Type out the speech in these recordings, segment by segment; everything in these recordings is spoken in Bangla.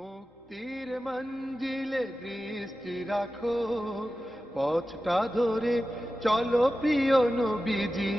মুক্তির মঞ্জিলে দৃষ্টি রাখো, পথটা ধরে চলো প্রিয় নবীজি।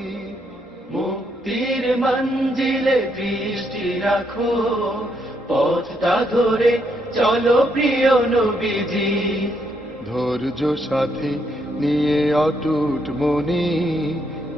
মুক্তির মঞ্জিলে দৃষ্টি রাখো, পথটা ধরে চলো প্রিয় নবীজি। ধৈর্য সাথে নিয়ে অটুট মনে,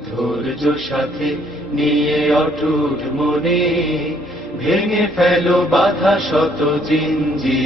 ধৈর্য সাথে নিয়ে অটুট মনে ভেঙে ফেলো বাধা শত জিঞ্জি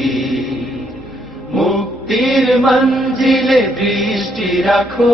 মুক্তির মঞ্জিলে দৃষ্টি রাখো,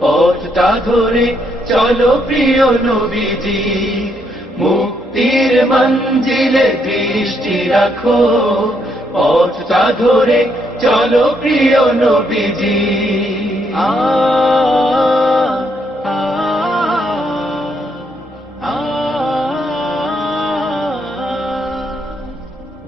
পথটা ধরে চলো প্রিয় নবীজি। মুক্তির মঞ্জিলে দৃষ্টি রাখো, পথটা ধরে চলো প্রিয় নবীজি। আ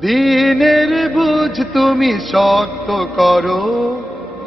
দিনের বুঝ তুমি শক্ত করো।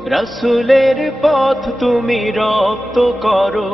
রসুলের পথ তুমি রক্ত করো।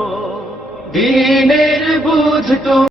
দিনের বুঝ তুমি